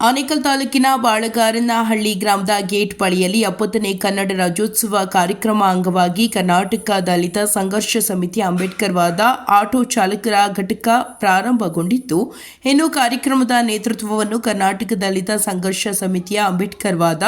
ಆನೇಕಲ್ ತಾಲೂಕಿನ ಬಾಳಗಾರನಹಳ್ಳಿ ಗ್ರಾಮದ ಗೇಟ್ ಬಳಿಯಲ್ಲಿ ಎಪ್ಪತ್ತನೇ ಕನ್ನಡ ರಾಜ್ಯೋತ್ಸವ ಕಾರ್ಯಕ್ರಮ ಅಂಗವಾಗಿ ಕರ್ನಾಟಕ ದಲಿತ ಸಂಘರ್ಷ ಸಮಿತಿ ಅಂಬೇಡ್ಕರ್ ವಾದ ಆಟೋ ಚಾಲಕರ ಘಟಕ ಪ್ರಾರಂಭಗೊಂಡಿದ್ದು ಇನ್ನು ಕಾರ್ಯಕ್ರಮದ ನೇತೃತ್ವವನ್ನು ಕರ್ನಾಟಕ ದಲಿತ ಸಂಘರ್ಷ ಸಮಿತಿಯ ಅಂಬೇಡ್ಕರ್ ವಾದ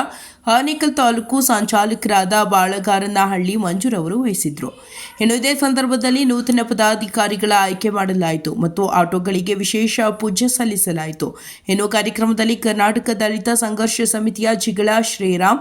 ಆನೇಕಲ್ ತಾಲೂಕು ಸಂಚಾಲಕರಾದ ಬಾಳಗಾರನಹಳ್ಳಿ ಮಂಜುರವರು ವಹಿಸಿದ್ರು. ಇನ್ನು ಇದೇ ಸಂದರ್ಭದಲ್ಲಿ ನೂತನ ಪದಾಧಿಕಾರಿಗಳ ಆಯ್ಕೆ ಮಾಡಲಾಯಿತು ಮತ್ತು ಆಟೋಗಳಿಗೆ ವಿಶೇಷ ಪೂಜೆ ಸಲ್ಲಿಸಲಾಯಿತು. ಇನ್ನು ಕಾರ್ಯಕ್ರಮದಲ್ಲಿ ಕರ್ನಾಟಕ ದಲಿತ ಸಂಘರ್ಷ ಸಮಿತಿಯ ಜಿಗಳ ಶ್ರೀರಾಮ್,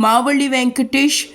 ಮಾವಳ್ಳಿ ವೆಂಕಟೇಶ್,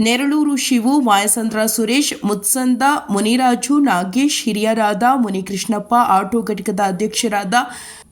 ನೆರಳೂರು ಶಿವು, ಮಾಯಸಂದ್ರ ಸುರೇಶ್, ಮುತ್ಸಂದ, ಮುನಿರಾಜು, ನಾಗೇಶ್, ಹಿರಿಯರಾದ ಮುನಿಕೃಷ್ಣಪ್ಪ, ಆಟೋ ಘಟಕದ ಅಧ್ಯಕ್ಷರಾದ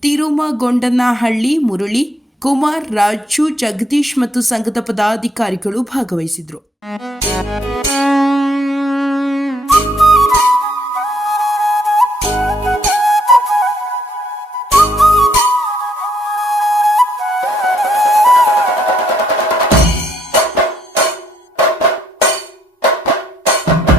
ತಿರುಮಗೊಂಡನಹಳ್ಳಿ, ಮುರಳಿ ಕುಮಾರ್ ರಾಜು ಜಗದೀಶ್ ಮತ್ತು ಸಂಘದ ಪದಾಧಿಕಾರಿಗಳು ಭಾಗವಹಿಸಿದ್ರು.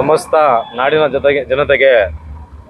ಸಮಸ್ತ ನಾಡಿನ ಜೊತೆಗೆ ಜನತೆಗೆ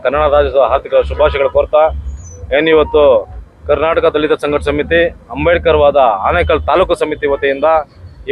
ಕನ್ನಡ ರಾಜ್ಯೋತ್ಸವ ಹಾರ್ದಿಕ ಶುಭಾಶಯಗಳು ಕೋರ್ತಾ ಏನಿವತ್ತು ಕರ್ನಾಟಕ ದಲಿತ ಸಂಘಟ ಸಮಿತಿ ಅಂಬೇಡ್ಕರ್ ವಾದ ಆನೇಕಲ್ ತಾಲೂಕು ಸಮಿತಿ ವತಿಯಿಂದ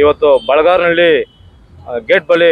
ಇವತ್ತು ಬಳಗಾರ್ನಹಳ್ಳಿ ಗೇಟ್ ಬಳಿ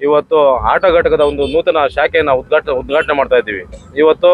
ಇವತ್ತು ಆಟ ಘಟಕದ ಒಂದು ನೂತನ ಶಾಖೆಯನ್ನು ಉದ್ಘಾಟ ಉದ್ಘಾಟನೆ ಮಾಡ್ತಾ ಇದ್ದೀವಿ. ಇವತ್ತು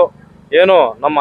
ಏನು ನಮ್ಮ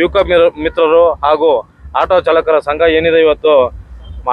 ಯುವಕ ಮಿತ್ರರು ಹಾಗೂ ಆಟೋ ಚಾಲಕರ ಸಂಘ ಏನಿದೆ ಇವತ್ತು,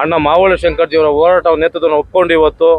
ಅಣ್ಣ ಮಾವಳ್ಳಿ ಶಂಕರ್ಜಿಯವರ ಹೋರಾಟ ನೇತೃತ್ವವನ್ನು ಒಪ್ಕೊಂಡು ಇವತ್ತು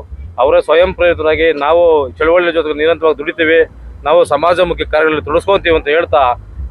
ಅವರೇ ಸ್ವಯಂ ಪ್ರೇರಿತರಾಗಿ ನಾವು ಚಳುವಳಿಯ ಜೊತೆಗೆ ನಿರಂತರವಾಗಿ ದುಡಿತೀವಿ, ನಾವು ಸಮಾಜಮುಖಿ ಕಾರ್ಯಗಳಲ್ಲಿ ತೊಡಸ್ಕೊಂತೀವಿ ಅಂತ ಹೇಳ್ತಾ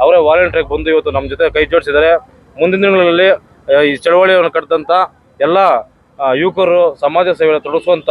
ಅವರೇ ವಾಲಂಟಿಯರ್ಗೆ ಬಂದು ಇವತ್ತು ನಮ್ಮ ಜೊತೆ ಕೈ ಜೋಡಿಸಿದ್ದಾರೆ. ಮುಂದಿನ ದಿನಗಳಲ್ಲಿ ಈ ಚಳವಳಿಯನ್ನು ಕಟ್ಟಿದಂಥ ಎಲ್ಲ ಯುವಕರು ಸಮಾಜ ಸೇವೆಯಲ್ಲಿ ತೊಡಸ್ಕೊಂತ,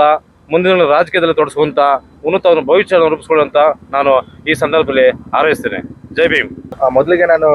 ಮುಂದಿನ ರಾಜಕೀಯದಲ್ಲಿ ತೊಡಸ್ಕೊಂತ, ಉನ್ನತ ಭವಿಷ್ಯವನ್ನು ರೂಪಿಸ್ಕೊಳ್ಳುವಂತ ನಾನು ಈ ಸಂದರ್ಭದಲ್ಲಿ ಹಾರೈಸ್ತೇನೆ. ಜೈ ಭೀಮ್. ಮೊದಲಿಗೆ ನಾನು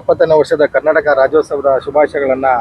ಎಪ್ಪತ್ತನೇ ವರ್ಷದ ಕರ್ನಾಟಕ ರಾಜ್ಯೋತ್ಸವದ ಶುಭಾಶಯಗಳನ್ನು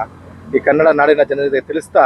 ಈ ಕನ್ನಡ ನಾಡಿನ ಜನರಿಗೆ ತಿಳಿಸ್ತಾ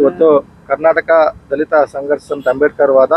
ಇವತ್ತು ಕರ್ನಾಟಕ ದಲಿತ ಸಂಘರ್ಷ ಸಮಿತಿ ಅಂಬೇಡ್ಕರ್ ವಾದ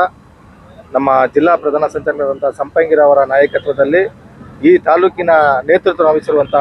ನಮ್ಮ ಜಿಲ್ಲಾ ಪ್ರಧಾನ ಸಂಚಾಲಕರಾದಂಥ ಸಂಪಂಗಿರವರ ನಾಯಕತ್ವದಲ್ಲಿ ಈ ತಾಲೂಕಿನ ನೇತೃತ್ವ ವಹಿಸಿರುವಂಥ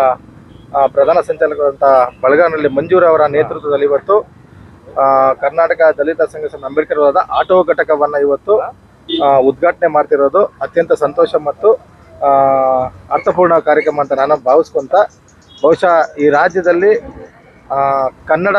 ಪ್ರಧಾನ ಸಂಚಾಲಕರಾದಂಥ ಬಳಗಾನಲ್ಲಿ ಮಂಜೂರು ಅವರ ನೇತೃತ್ವದಲ್ಲಿ ಇವತ್ತು ಕರ್ನಾಟಕ ದಲಿತ ಸಂಘರ್ಷ ಸಂಘ ಅಂಬೇಡ್ಕರ್ ವಾದ ಆಟೋ ಘಟಕವನ್ನು ಇವತ್ತು ಉದ್ಘಾಟನೆ ಮಾಡ್ತಿರೋದು. ಅತ್ಯಂತ ಸಂತೋಷ ಮತ್ತು ಅರ್ಥಪೂರ್ಣ ಕಾರ್ಯಕ್ರಮ ಅಂತ ನಾನು ಭಾವಿಸ್ಕೊಂತ, ಬಹುಶಃ ಈ ರಾಜ್ಯದಲ್ಲಿ ಕನ್ನಡ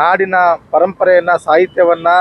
ನಾಡಿನ ಪರಂಪರೆಯನ್ನು, ಸಾಹಿತ್ಯವನ್ನು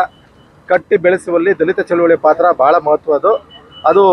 ಕಟ್ಟಿ ಬೆಳೆಸುವಲ್ಲಿ ದಲಿತ ಚಳುವಳಿ ಪಾತ್ರ ಬಹಳ ಮಹತ್ವದ್ದು. ಅದು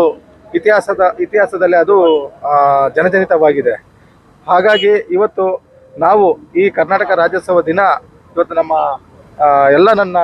ಇತಿಹಾಸದ, ಇತಿಹಾಸದಲ್ಲಿ ಅದು ಜನಜನಿತವಾಗಿದೆ. ಹಾಗಾಗಿ ಇವತ್ತು ನಾವು ಈ ಕರ್ನಾಟಕ ರಾಜ್ಯೋತ್ಸವ ದಿನ ಇವತ್ತು ನಮ್ಮ ಎಲ್ಲ ನನ್ನ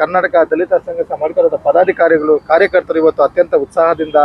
ಕರ್ನಾಟಕ ದಲಿತ ಸಂಘ ಸಮಾಜದ ಪದಾಧಿಕಾರಿಗಳು, ಕಾರ್ಯಕರ್ತರು ಇವತ್ತು ಅತ್ಯಂತ ಉತ್ಸಾಹದಿಂದ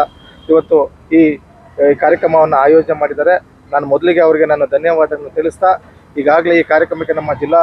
ಇವತ್ತು ಈ ಈ ಕಾರ್ಯಕ್ರಮವನ್ನು ಆಯೋಜನೆ ಮಾಡಿದ್ದಾರೆ. ನಾನು ಮೊದಲಿಗೆ ಅವರಿಗೆ ನಾನು ಧನ್ಯವಾದಗಳನ್ನು ತಿಳಿಸ್ತಾ, ಈಗಾಗಲೇ ಈ ಕಾರ್ಯಕ್ರಮಕ್ಕೆ ನಮ್ಮ ಜಿಲ್ಲಾ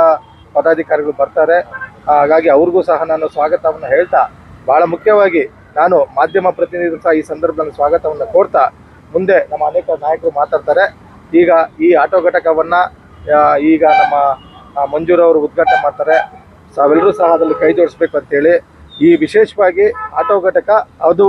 ಪದಾಧಿಕಾರಿಗಳು ಬರ್ತಾರೆ. ಹಾಗಾಗಿ ಅವ್ರಿಗೂ ಸಹ ನಾನು ಸ್ವಾಗತವನ್ನು ಹೇಳ್ತಾ, ಬಹಳ ಮುಖ್ಯವಾಗಿ ನಾನು ಮಾಧ್ಯಮ ಪ್ರತಿನಿಧಿಗಳು ಸಹ ಈ ಸಂದರ್ಭದಲ್ಲಿ ಸ್ವಾಗತವನ್ನು ಕೋರ್ತಾ, ಮುಂದೆ ನಮ್ಮ ಅನೇಕ ನಾಯಕರು ಮಾತಾಡ್ತಾರೆ. ಈಗ ಈ ಆಟೋ ಘಟಕವನ್ನು ಈಗ ನಮ್ಮ ಮಂಜೂರವರು ಉದ್ಘಾಟನೆ ಮಾಡ್ತಾರೆ. ತಾವೆಲ್ಲರೂ ಸಹ ಅದರಲ್ಲಿ ಕೈ ಜೋಡಿಸ್ಬೇಕು ಅಂತೇಳಿ. ಈ ವಿಶೇಷವಾಗಿ ಆಟೋ ಘಟಕ, ಅದು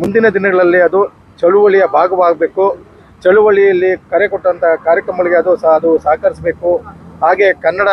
ಮುಂದಿನ ದಿನಗಳಲ್ಲಿ ಅದು ಚಳುವಳಿಯ ಭಾಗವಾಗಬೇಕು. ಚಳುವಳಿಯಲ್ಲಿ ಕರೆ ಕೊಟ್ಟಂತ ಕಾರ್ಯಕ್ರಮಗಳಿಗೆ ಅದು ಸಹ ಅದು ಸಹಕರಿಸಬೇಕು. ಹಾಗೆ ಕನ್ನಡ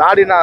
ನಾಡಿನ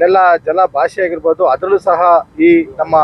ನೆಲ ಜಲ ಭಾಷೆ ಆಗಿರ್ಬೋದು ಅದರಲ್ಲೂ ಸಹ ಈ ನಮ್ಮ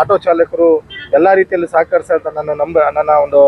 ಆಟೋ ಚಾಲಕರು ಎಲ್ಲ ರೀತಿಯಲ್ಲಿ ಸಹಕರಿಸ ಅಂತ ನನ್ನ ನಂಬ, ನನ್ನ ಒಂದು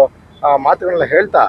ಮಾತುಗಳನ್ನ ಹೇಳ್ತಾ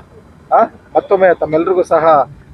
ಮತ್ತೊಮ್ಮೆ ತಮ್ಮೆಲ್ಲರಿಗೂ ಸಹ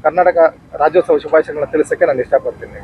ಕರ್ನಾಟಕ ರಾಜ್ಯೋತ್ಸವ ಶುಭಾಶಯಗಳನ್ನ ತಿಳಿಸಕ್ಕೆ ನಾನು ಇಷ್ಟಪಡ್ತೀನಿ.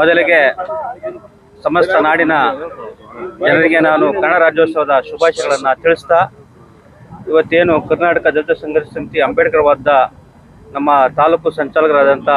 ಮೊದಲಿಗೆ ಸಮಸ್ತ ನಾಡಿನ ಜನರಿಗೆ ನಾನು ಕನ್ನಡ ರಾಜ್ಯೋತ್ಸವದ ಶುಭಾಶಯಗಳನ್ನು ತಿಳಿಸ್ತಾ, ಇವತ್ತೇನು ಕರ್ನಾಟಕ ದಲಿತ ಸಂಘರ್ಷ ಸಮಿತಿ ಅಂಬೇಡ್ಕರ್ ವಾದ ನಮ್ಮ ತಾಲೂಕು ಸಂಚಾಲಕರಾದಂಥ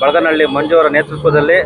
ಬಳಗನಹಳ್ಳಿ ಮಂಜು ಅವರ ನೇತೃತ್ವದಲ್ಲಿ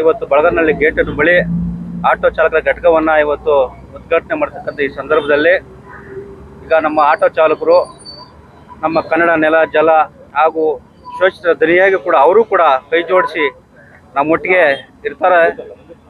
ಇವತ್ತು ಬಳಗನಹಳ್ಳಿ ಗೇಟಿನ ಬಳಿ ಆಟೋ ಚಾಲಕರ ಘಟಕವನ್ನು ಇವತ್ತು ಉದ್ಘಾಟನೆ ಮಾಡ್ತಕ್ಕಂಥ ಈ ಸಂದರ್ಭದಲ್ಲಿ ಈಗ ನಮ್ಮ ಆಟೋ ಚಾಲಕರು ನಮ್ಮ ಕನ್ನಡ ನೆಲ, ಜಲ ಹಾಗೂ ಶೋಷಿತ ದನಿಯಾಗಿ ಕೂಡ ಅವರು ಕೂಡ ಕೈ ಜೋಡಿಸಿ ನಮ್ಮೊಟ್ಟಿಗೆ ಇರ್ತಾರೆ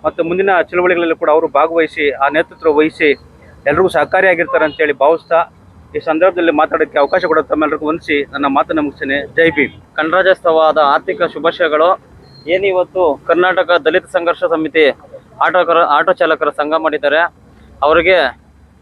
ಮತ್ತು ಮುಂದಿನ ಚಳುವಳಿಗಳಲ್ಲಿ ಕೂಡ ಅವರು ಭಾಗವಹಿಸಿ ಆ ನೇತೃತ್ವ ವಹಿಸಿ ಎಲ್ರಿಗೂ ಸಹಕಾರಿಯಾಗಿರ್ತಾರೆ ಅಂತೇಳಿ ಭಾವಿಸ್ತಾ ಈ ಸಂದರ್ಭದಲ್ಲಿ ಮಾತಾಡೋಕ್ಕೆ ಅವಕಾಶ ಕೊಡೋ ತಮ್ಮೆಲ್ಲರಿಗೂ ವಂದಿಸಿ ನನ್ನ ಮಾತನ್ನು ಮುಗಿಸ್ತೇನೆ. ಜೈ ಭೀಮ್. ಕನ್ನಡರಾಜ್ಯೋತ್ಸವದ ಆರ್ಥಿಕ ಶುಭಾಶಯಗಳು. ಏನಿವತ್ತು ಕರ್ನಾಟಕ ದಲಿತ ಸಂಘರ್ಷ ಸಮಿತಿ ಆಟೋಕರ ಆಟೋ ಚಾಲಕರ ಸಂಘ ಮಾಡಿದ್ದಾರೆ. ಅವರಿಗೆ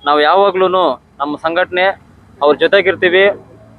ನಾವು ಯಾವಾಗ್ಲೂ ನಮ್ಮ ಸಂಘಟನೆ ಅವ್ರ ಜೊತೆಗಿರ್ತೀವಿ.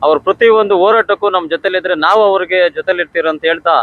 ಅವ್ರ ಪ್ರತಿಯೊಂದು ಹೋರಾಟಕ್ಕೂ ನಮ್ಮ ಜೊತೆಲಿದ್ರೆ ನಾವು ಅವ್ರಿಗೆ ಜೊತೆಲಿರ್ತೀರ ಅಂತ ಹೇಳ್ತಾ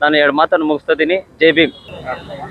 ನಾನು ಎರಡು ಮಾತನ್ನು ಮುಗಿಸ್ತಾ ಇದ್ದೀನಿ. ಜೈ ಭೀಮ್.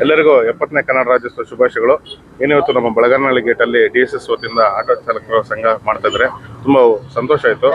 ಎಲ್ಲರಿಗೂ ಎಪ್ಪತ್ತನೇ ಕನ್ನಡ ರಾಜ್ಯೋತ್ಸವ ಶುಭಾಶಯಗಳು. ಏನಿವತ್ತು ನಮ್ಮ ಬಳಗನಹಳ್ಳಿ ಗೇಟಲ್ಲಿ ಅಲ್ಲಿ ಡಿ ಎಸ್ ಎಸ್ ವತಿಯಿಂದ ಆಟೋ ಚಾಲಕರ ಸಂಘ ಮಾಡ್ತಾ ಇದ್ದಾರೆ ತುಂಬಾ ಸಂತೋಷ ಆಯ್ತು.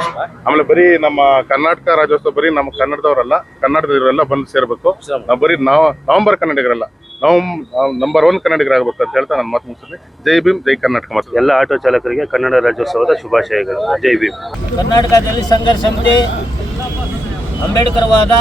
ಆಮೇಲೆ ಬರೀ ನಮ್ಮ ಕರ್ನಾಟಕ ರಾಜ್ಯೋತ್ಸವ ಬರೀ ನಮ್ಮ ಕನ್ನಡದವರಲ್ಲ ಕನ್ನಡದವರೆಲ್ಲ ಬಂದು ಸೇರ್ಬೇಕು. ನಾವು ಬರೀ ನಾವು ನವಂಬರ್ ಕನ್ನಡಿಗರಲ್ಲ ನಾವು ನಂಬರ್ ಒನ್ ಕನ್ನಡಿಗರಾಗಬೇಕು ಅಂತ ಹೇಳ್ತಾ ನನ್ನ ಮಾತು ಮುಗಿಸ್ತೀನಿ. ಜೈ ಭೀಮ್ ಜೈ ಕರ್ನಾಟಕ ಮಾತು. ಎಲ್ಲ ಆಟೋ ಚಾಲಕರಿಗೆ ಕನ್ನಡ ರಾಜ್ಯೋತ್ಸವದ ಶುಭಾಶಯಗಳು. ಜೈ ಭೀಮ್. ಕರ್ನಾಟಕದಲ್ಲಿ ಸಂಘರ್ಷ ಸಮಿತಿ ಅಂಬೇಡ್ಕರ್ ವಾದ.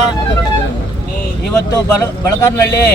ಇವತ್ತು ಬಳ ಬಳಗಾರ್ನಳ್ಳಿ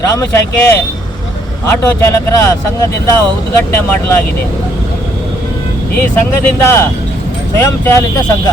ಗ್ರಾಮ ಶಾಖೆ ಆಟೋ ಚಾಲಕರ ಸಂಘದಿಂದ ಉದ್ಘಾಟನೆ ಮಾಡಲಾಗಿದೆ. ಈ ಸಂಘದಿಂದ ಸ್ವಯಂ ಚಾಲಿತ ಸಂಘ,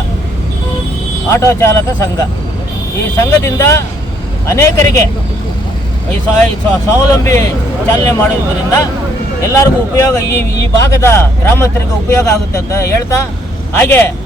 ಆಟೋ ಚಾಲಕ ಸಂಘ. ಈ ಸಂಘದಿಂದ ಅನೇಕರಿಗೆ ಈ ಸ್ವ- ಈ ಸ್ವಾವಲಂಬಿ ಚಾಲನೆ ಮಾಡುವುದರಿಂದ ಎಲ್ಲರಿಗೂ ಉಪಯೋಗ, ಈ ಈ ಭಾಗದ ಗ್ರಾಮಸ್ಥರಿಗೆ ಉಪಯೋಗ ಆಗುತ್ತೆ ಅಂತ ಹೇಳ್ತಾ, ಹಾಗೆ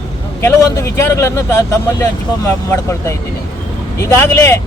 ಕೆಲವೊಂದು ವಿಚಾರಗಳನ್ನು ತಮ್ಮಲ್ಲಿ ಹಂಚಿಕೊಂಡು ಮಾಡ್ಕೊಳ್ತಾ ಇದ್ದೀನಿ. ಈಗಾಗಲೇ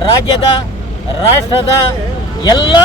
ರಾಜ್ಯದ, ರಾಷ್ಟ್ರದ ಎಲ್ಲ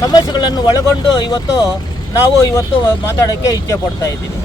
ಸಮಸ್ಯೆಗಳನ್ನು ಒಳಗೊಂಡು ಇವತ್ತು ನಾವು ಇವತ್ತು ಮಾತಾಡೋಕ್ಕೆ ಇಚ್ಛೆ ಪಡ್ತಾ ಇದ್ದೀನಿ.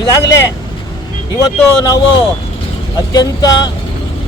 ಈಗಾಗಲೇ ಇವತ್ತು ನಾವು ಅತ್ಯಂತ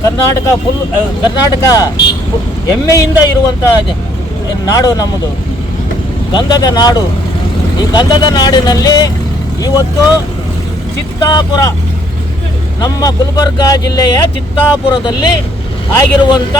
ಕರ್ನಾಟಕ ಫುಲ್ ಕರ್ನಾಟಕ ಹೆಮ್ಮೆಯಿಂದ ಇರುವಂಥ ನಾಡು ನಮ್ಮದು. ಗಂಧದ ನಾಡು. ಈ ಗಂಧದ ನಾಡಿನಲ್ಲಿ ಇವತ್ತು ಚಿತ್ತಾಪುರ, ನಮ್ಮ ಗುಲ್ಬರ್ಗ ಜಿಲ್ಲೆಯ ಚಿತ್ತಾಪುರದಲ್ಲಿ ಆಗಿರುವಂಥ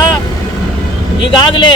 ಈಗಾಗಲೇ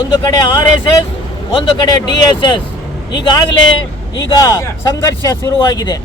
ಒಂದು ಕಡೆ ಆರ್ ಎಸ್ ಎಸ್ ಒಂದು ಕಡೆ ಡಿ ಎಸ್ ಎಸ್ ಈಗಾಗಲೇ ಈಗ ಸಂಘರ್ಷ ಶುರುವಾಗಿದೆ.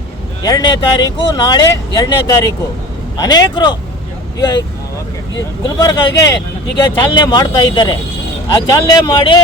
ಎರಡನೇ ತಾರೀಕು, ನಾಳೆ ಎರಡನೇ ತಾರೀಕು. ಅನೇಕರು ಗುಲ್ಬರ್ಗಾಗೆ ಈಗ ಚಾಲನೆ ಮಾಡ್ತಾ ಇದ್ದಾರೆ. ಆ ಚಾಲನೆ ಮಾಡಿ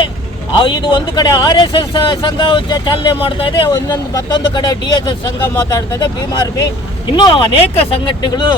ಇದು ಒಂದು ಕಡೆ ಆರ್ ಎಸ್ ಎಸ್ ಸಂಘ ಚಾಲನೆ ಮಾಡ್ತಾ ಇದೆ, ಒಂದೊಂದು ಮತ್ತೊಂದು ಕಡೆ ಡಿ ಎಸ್ ಎಸ್ ಸಂಘ ಮಾತಾಡ್ತಾ ಇದೆ, ಭೀಮ್ ಆರ್ಮಿ. ಇನ್ನೂ ಅನೇಕ ಸಂಘಟನೆಗಳು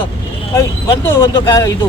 ಬಂದು ಒಂದು ಕ, ಇದು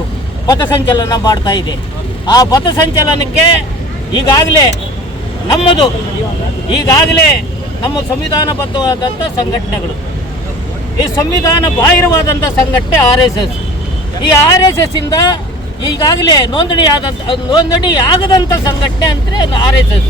ಪಥಸಂಚಲನ ಮಾಡ್ತಾ ಇದೆ. ಆ ಪಥಸಂಚಲನಕ್ಕೆ ಈಗಾಗಲೇ ನಮ್ಮದು ಈಗಾಗಲೇ ನಮ್ಮ ಸಂವಿಧಾನಬದ್ಧವಾದಂಥ ಸಂಘಟನೆಗಳು. ಈ ಸಂವಿಧಾನ ಬಾಹಿರವಾದಂಥ ಸಂಘಟನೆ ಆರ್ ಎಸ್ ಎಸ್. ಈ ಆರ್ ಎಸ್ ಎಸ್ ಇಂದ ಈಗಾಗಲೇ ನೋಂದಣಿ ಆದಂಥ ನೋಂದಣಿ ಆಗದಂಥ ಸಂಘಟನೆ ಅಂದರೆ ಆರ್ ಎಸ್ ಎಸ್.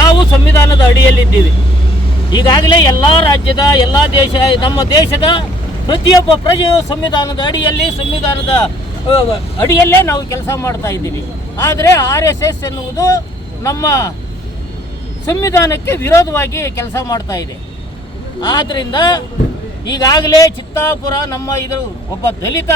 ನಾವು ಸಂವಿಧಾನದ ಅಡಿಯಲ್ಲಿದ್ದೀವಿ. ಈಗಾಗಲೇ ಎಲ್ಲ ರಾಜ್ಯದ, ಎಲ್ಲ ದೇಶ, ನಮ್ಮ ದೇಶದ ಪ್ರತಿಯೊಬ್ಬ ಪ್ರಜೆಯು ಸಂವಿಧಾನದ ಅಡಿಯಲ್ಲಿ, ಸಂವಿಧಾನದ ಅಡಿಯಲ್ಲೇ ನಾವು ಕೆಲಸ ಮಾಡ್ತಾ ಇದ್ದೀವಿ. ಆದರೆ ಆರ್ ಎಸ್ ಎಸ್ ಎನ್ನುವುದು ನಮ್ಮ ಸಂವಿಧಾನಕ್ಕೆ ವಿರೋಧವಾಗಿ ಕೆಲಸ ಮಾಡ್ತಾ ಇದೆ. ಆದ್ದರಿಂದ ಈಗಾಗಲೇ ಚಿತ್ತಾಪುರ ನಮ್ಮ ಇದು ಒಬ್ಬ ದಲಿತ,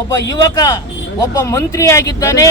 ಒಬ್ಬ ಯುವಕ, ಒಬ್ಬ ಮಂತ್ರಿಯಾಗಿದ್ದಾನೆ.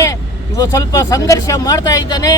ಇವ ಸ್ವಲ್ಪ ಸಂಘರ್ಷ ಮಾಡ್ತಾ ಇದ್ದಾನೆ.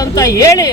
ಅಂತ ಹೇಳಿ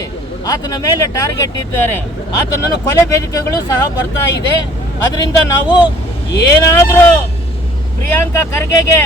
ಆತನ ಮೇಲೆ ಟಾರ್ಗೆಟ್ ಇದ್ದಾರೆ. ಆತನನ್ನು ಕೊಲೆ ಬೇದಿಕೆಗಳು ಸಹ ಬರ್ತಾ ಇದೆ. ಅದರಿಂದ ನಾವು ಏನಾದರೂ ಪ್ರಿಯಾಂಕಾ ಖರ್ಗೆಗೆ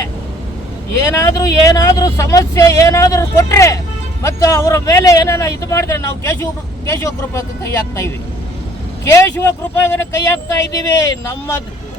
ಏನಾದರೂ ಏನಾದರೂ ಸಮಸ್ಯೆ ಏನಾದರೂ ಕೊಟ್ಟರೆ ಮತ್ತು ಅವರ ಮೇಲೆ ಏನಾರ ಇದು ಮಾಡಿದ್ರೆ ನಾವು ಕೇಶವ ಕೇಶವ ಕೃಪಕ್ಕೆ ಕೈ ಹಾಕ್ತಾ ಇದ್ದೀವಿ ಕೇಶವ ಕೃಪಾಗನ ಕೈ ಹಾಕ್ತಾ ಇದ್ದೀವಿ. ನಮ್ಮ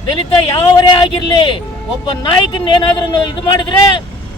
ದಲಿತ ಯಾವರೇ ಆಗಿರಲಿ, ಒಬ್ಬ ನಾಯಕನ ಏನಾದರೂ ಇದು ಮಾಡಿದ್ರೆ,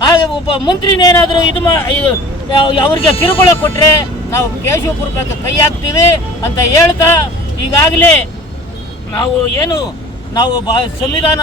ಹಾಗೆ ಒಬ್ಬ ಮಂತ್ರಿನ ಏನಾದರೂ ಇದು ಮಾ ಅವ್ರಿಗೆ ಕಿರುಕುಳ ಕೊಟ್ಟರೆ ನಾವು ಕೇಶವ ಕೃಪಕ್ಕೆ ಕೈ ಹಾಕ್ತೀವಿ ಅಂತ ಹೇಳ್ತಾ ಈಗಾಗಲೇ ನಾವು ಏನು ನಾವು ಬಾ ಸಂವಿಧಾನ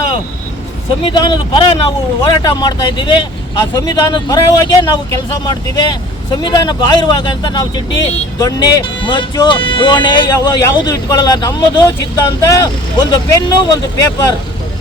ಸಂವಿಧಾನದ ಪರ ನಾವು ಹೋರಾಟ ಮಾಡ್ತಾ ಇದ್ದೀವಿ. ಆ ಸಂವಿಧಾನದ ಪರವಾಗಿ ನಾವು ಕೆಲಸ ಮಾಡ್ತೀವಿ. ಸಂವಿಧಾನ ಬಾಯಿರುವಾಗ ಅಂತ ನಾವು ಚಿಟ್ಟಿ ದೊಣ್ಣೆ, ಮಚ್ಚು ರೋಣೆ ಯಾವ ಯಾವುದು ಇಟ್ಕೊಳ್ಳಲ್ಲ. ನಮ್ಮದು ಸಿದ್ಧಾಂತ ಒಂದು ಪೆನ್ನು, ಒಂದು ಪೇಪರ್.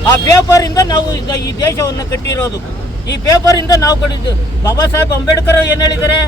ಆ ಪೇಪರಿಂದ ನಾವು ಈ ದೇಶವನ್ನು ಕಟ್ಟಿರೋದು. ಈ ಪೇಪರಿಂದ ನಾವು ಕಟ್ಟಿದ್ದು. ಬಾಬಾ ಸಾಹೇಬ್ ಅಂಬೇಡ್ಕರ್ ಏನು ಹೇಳಿದ್ದಾರೆ?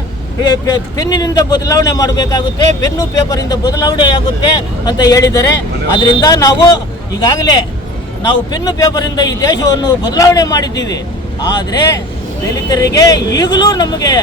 ಪೆನ್ನಿನಿಂದ ಬದಲಾವಣೆ ಮಾಡಬೇಕಾಗುತ್ತೆ, ಪೆನ್ನು ಪೇಪರಿಂದ ಬದಲಾವಣೆ ಆಗುತ್ತೆ ಅಂತ ಹೇಳಿದ್ದಾರೆ. ಅದರಿಂದ ನಾವು ಈಗಾಗಲೇ ನಾವು ಪೆನ್ನು ಪೇಪರಿಂದ ಈ ದೇಶವನ್ನು ಬದಲಾವಣೆ ಮಾಡಿದ್ದೀವಿ. ಆದರೆ ದಲಿತರಿಗೆ ಈಗಲೂ ನಮಗೆ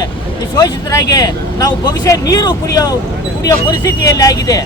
ಶೋಷಿತರಾಗಿ ನಾವು ಬಹುಶಃ ನೀರು ಕುಡಿಯೋ ಕುಡಿಯೋ ಪರಿಸ್ಥಿತಿಯಲ್ಲಿ ಆಗಿದೆ.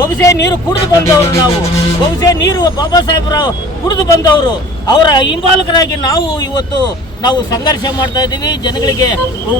ಬಹುಶಃ ನೀರು ಕುಡಿದು ಬಂದವರು ನಾವು. ಬಹುಶಃ ನೀರು ಬಾಬಾ ಸಾಹೇಬರಾವ್ ಕುಡಿದು ಬಂದವರು. ಅವರ ಹಿಂಬಾಲಕರಾಗಿ ನಾವು ಇವತ್ತು ನಾವು ಸಂಘರ್ಷ ಮಾಡ್ತಾ ಇದ್ದೀವಿ, ಜನಗಳಿಗೆ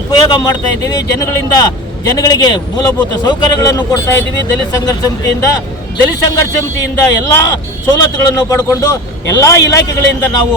ಉಪಯೋಗ ಮಾಡ್ತಾ ಇದ್ದೀವಿ, ಜನಗಳಿಂದ ಜನಗಳಿಗೆ ಮೂಲಭೂತ ಸೌಕರ್ಯಗಳನ್ನು ಕೊಡ್ತಾ ಇದ್ದೀವಿ. ದಲಿತ ಸಂಘರ್ಷ ಸಮಿತಿಯಿಂದ, ದಲಿತ ಸಂಘರ್ಷ ಸಮಿತಿಯಿಂದ ಎಲ್ಲ ಸವಲತ್ತುಗಳನ್ನು ಪಡ್ಕೊಂಡು ಎಲ್ಲ ಇಲಾಖೆಗಳಿಂದ ನಾವು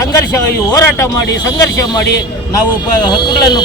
ಸಂಘರ್ಷ ಹೋರಾಟ ಮಾಡಿ, ಸಂಘರ್ಷ ಮಾಡಿ ನಾವು ಹಕ್ಕುಗಳನ್ನು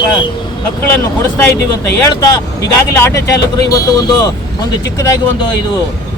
ಹಕ್ಕುಗಳನ್ನು ಕೊಡಿಸ್ತಾ ಇದ್ದೀವಿ ಅಂತ ಹೇಳ್ತಾ ಈಗಾಗಲೇ ಆಟೋ ಚಾಲಕರು ಇವತ್ತು ಒಂದು ಒಂದು ಚಿಕ್ಕದಾಗಿ ಒಂದು ಇದು,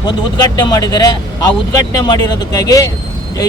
ಒಂದು ಉದ್ಘಾಟನೆ ಮಾಡಿದ್ದಾರೆ. ಆ ಉದ್ಘಾಟನೆ ಮಾಡಿರೋದಕ್ಕಾಗಿ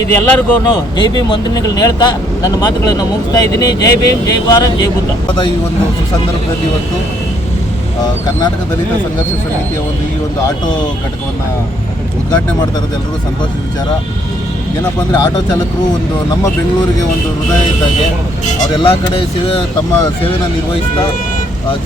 ಇದು ಎಲ್ಲರಿಗೂ ಜೈ ಭೀಮ್ ವಂದನೆಗಳನ್ನ ಹೇಳ್ತಾ ನನ್ನ ಮಾತುಗಳನ್ನು ಮುಗಿಸ್ತಾ ಇದ್ದೀನಿ. ಜೈ ಭೀಮ್, ಜೈ ಭಾರತ್, ಜೈ ಬುದ್ಧ. ಈ ಒಂದು ಸಂದರ್ಭದಲ್ಲಿ ಇವತ್ತು ಕರ್ನಾಟಕ ದಲಿತ ಸಂಘರ್ಷ ಸಮಿತಿಯ ಒಂದು ಈ ಒಂದು ಆಟೋ ಘಟಕವನ್ನು ಉದ್ಘಾಟನೆ ಮಾಡ್ತಾ ಇರೋದು ಎಲ್ಲರಿಗೂ ಸಂತೋಷದ ವಿಚಾರ. ಏನಪ್ಪ ಅಂದರೆ ಆಟೋ ಚಾಲಕರು ಒಂದು ನಮ್ಮ ಬೆಂಗಳೂರಿಗೆ ಒಂದು ಹೃದಯ ಇದ್ದಾಗೆ ಅವರೆಲ್ಲ ಕಡೆ ಸೇವೆ ತಮ್ಮ ಸೇವೆನ ನಿರ್ವಹಿಸ್ತಾ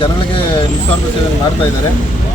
ಜನಗಳಿಗೆ ನಿಸ್ವಾರ್ಥ ಸೇವೆ ಮಾಡ್ತಾ ಇದ್ದಾರೆ.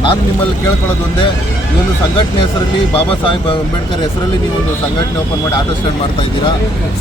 ನಾನು ನಿಮ್ಮಲ್ಲಿ ಕೇಳ್ಕೊಳ್ಳೋದು ಒಂದೇ, ಈ ಒಂದು ಸಂಘಟನೆ ಹೆಸರಲ್ಲಿ ಬಾಬಾ ಸಾಹೇಬ್ ಅಂಬೇಡ್ಕರ್ ಹೆಸರಲ್ಲಿ ನೀವೊಂದು ಸಂಘಟನೆ ಓಪನ್ ಮಾಡಿ ಆಟೋ ಸ್ಟ್ಯಾಂಡ್ ಮಾಡ್ತಾ ಇದ್ದೀರಾ?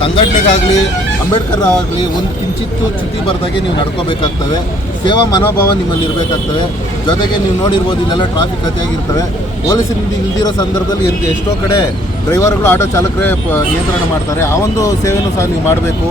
ಸಂಘಟನೆಗಾಗಲಿ, ಅಂಬೇಡ್ಕರ್ ಆಗಲಿ ಒಂದು ಕಿಂಚಿತ್ತು ಚ್ಯುತಿ ಬರ್ದಾಗೆ ನೀವು ನಡ್ಕೋಬೇಕಾಗ್ತವೆ ಸೇವಾ ಮನೋಭಾವ ನಿಮ್ಮಲ್ಲಿ ಇರಬೇಕಾಗ್ತವೆ ಜೊತೆಗೆ ನೀವು ನೋಡಿರ್ಬೋದು ಇಲ್ಲೆಲ್ಲ ಟ್ರಾಫಿಕ್ ಅತಿಯಾಗಿರ್ತವೆ. ಪೊಲೀಸರಿಂದ ಇಲ್ದಿರೋ ಸಂದರ್ಭದಲ್ಲಿ ಎಂತ ಎಷ್ಟೋ ಕಡೆ ಡ್ರೈವರ್ಗಳು ಆಟೋ ಚಾಲಕರೇ ನಿಯಂತ್ರಣ ಮಾಡ್ತಾರೆ. ಆ ಒಂದು ಸೇವೆಯನ್ನು ಸಹ ನೀವು ಮಾಡಬೇಕು.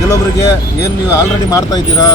ಕೆಲವೊಬ್ಬರಿಗೆ ಏನು ನೀವು ಆಲ್ರೆಡಿ ಮಾಡ್ತಾ ಇದ್ದೀರಾ,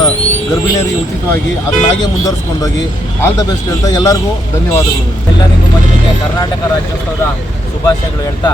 ಗರ್ಭಿಣಿಯರಿಗೆ ಉಚಿತವಾಗಿ ಅದನ್ನ ಹಾಗೆ ಮುಂದುವರಿಸ್ಕೊಂಡೋಗಿ ಆಲ್ ದ ಬೆಸ್ಟ್ ಹೇಳ್ತಾ ಎಲ್ಲರಿಗೂ ಧನ್ಯವಾದಗಳು. ಎಲ್ಲರಿಗೂ ಮೊದಲಿಗೆ ಕರ್ನಾಟಕ ರಾಜ್ಯೋತ್ಸವದ ಶುಭಾಶಯಗಳು ಹೇಳ್ತಾ,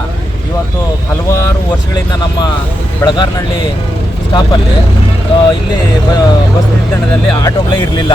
ಇವತ್ತು ಹಲವಾರು ವರ್ಷಗಳಿಂದ ನಮ್ಮ ಬೆಳಗಾರ್ನಹಳ್ಳಿ ಸ್ಟಾಪಲ್ಲಿ ಇಲ್ಲಿ ಬಸ್ ನಿಲ್ದಾಣದಲ್ಲಿ ಆಟೋಗಳೇ ಇರಲಿಲ್ಲ.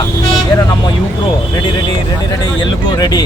ಏನೋ ನಮ್ಮ ಯುವಕರು ರೆಡಿ ರೆಡಿ ರೆಡಿ ರೆಡಿ ಎಲ್ಲಿಗೂ ರೆಡಿ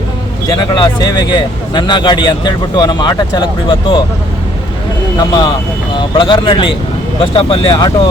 ಜನಗಳ ಸೇವೆಗೆ ನನ್ನ ಗಾಡಿ ಅಂತ ಹೇಳ್ಬಿಟ್ಟು ನಮ್ಮ ಆಟೋ ಚಾಲಕರು ಇವತ್ತು ನಮ್ಮ ಬೆಳಗಾರ್ನಹಳ್ಳಿ ಬಸ್ ಸ್ಟಾಪಲ್ಲಿ ಆಟೋ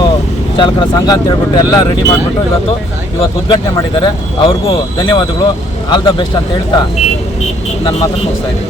ಚಾಲಕರ ಸಂಘ ಅಂತ ಹೇಳ್ಬಿಟ್ಟು ಎಲ್ಲ ರೆಡಿ ಮಾಡಿಬಿಟ್ಟು ಇವತ್ತು ಇವತ್ತು ಉದ್ಘಾಟನೆ ಮಾಡಿದ್ದಾರೆ. ಅವ್ರಿಗೂ ಧನ್ಯವಾದಗಳು. ಆಲ್ ದ ಬೆಸ್ಟ್ ಅಂತ ಹೇಳ್ತಾ ನನ್ನ ಮಾತನ್ನು ಮುಗಿಸ್ತಾ ಇದ್ದೀನಿ.